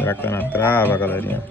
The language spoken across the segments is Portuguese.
Será que tá na trava, galerinha?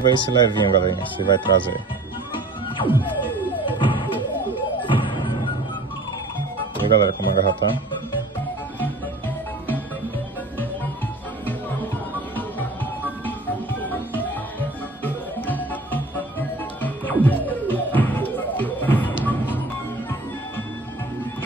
Ver esse levinho, galerinha, se vai trazer. E galera, como a garra tá?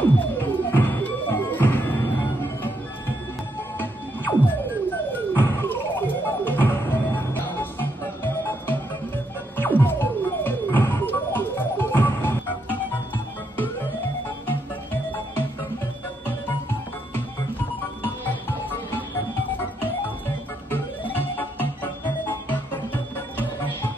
you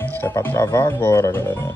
Acho é pra travar agora, galera.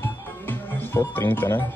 For 30, né?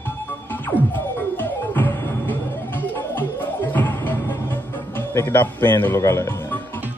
Tem que dar pêndulo, galera.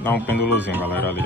Dá um pêndulozinho, galera, ali.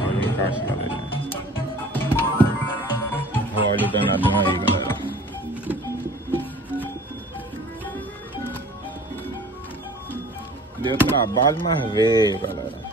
Olha o encaixe, galera. Olha o danadinho aí, galera. Deu trabalho, mas veio, galera.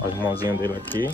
As mãozinhas dele aqui.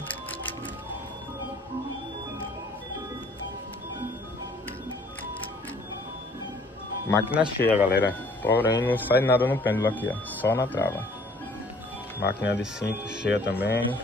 Máquina cheia, galera. Porém, não sai nada no pêndulo aqui, ó. Só na trava. Máquina de 5 cheia também.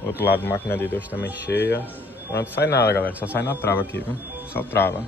Outro lado, máquina de 2 também cheia. Pronto, sai nada, galera. Só sai na trava aqui, viu? Só trava.